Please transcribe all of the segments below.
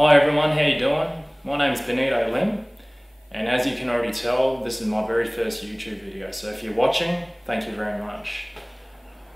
Hi everyone, how you doing? My name is Benito Lim and as you can already tell this is my very first YouTube video so if you're watching thank you very much.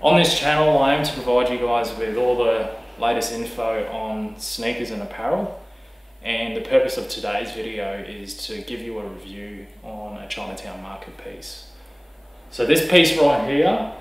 On this channel I aim to provide you guys with all the latest info on sneakers and apparel and the purpose of today's video is to give you a review on a Chinatown market piece. So this piece right here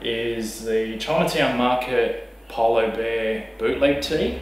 is the Chinatown Market Polo Bear bootleg tee.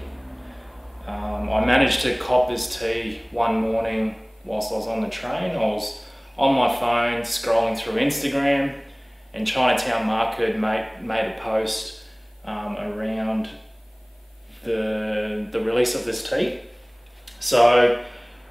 Um, I managed to cop this tee one morning whilst I was on the train. I was on my phone scrolling through Instagram and Chinatown Market made, made a post um, around the, the release of this tee. So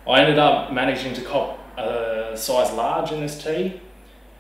I ended up managing to cop a size large in this tee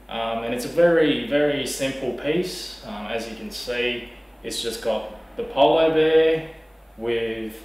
um, and it's a very, very simple piece. Um, as you can see, it's just got the polo bear with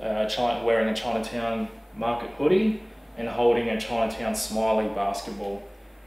uh, China, wearing a Chinatown market hoodie and holding a Chinatown smiley basketball.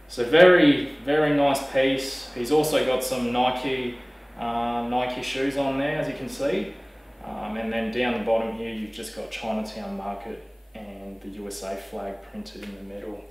So very, very nice piece. He's also got some Nike, uh, Nike shoes on there, as you can see. Um, and then down the bottom here, you've just got Chinatown Market and the USA flag printed in the middle.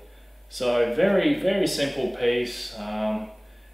So very, very simple piece. Um,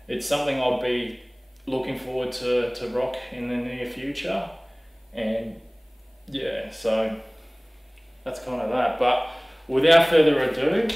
it's something I'll be looking forward to, to rock in the near future. And yeah, so that's kind of that. But without further ado,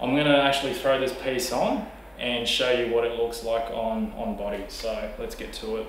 I'm gonna actually throw this piece on and show you what it looks like on, on body. So let's get to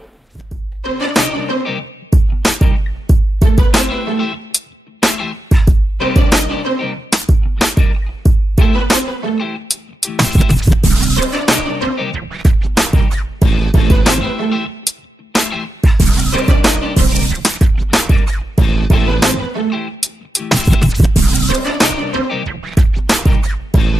it.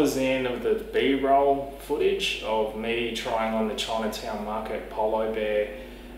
Was end of the B-roll footage of me trying on the Chinatown Market Polo Bear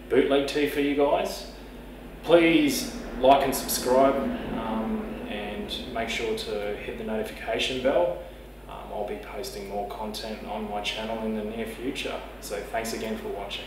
bootleg tee for you guys. Please like and subscribe um, and make sure to hit the notification bell. Um, I'll be posting more content on my channel in the near future. So thanks again for watching.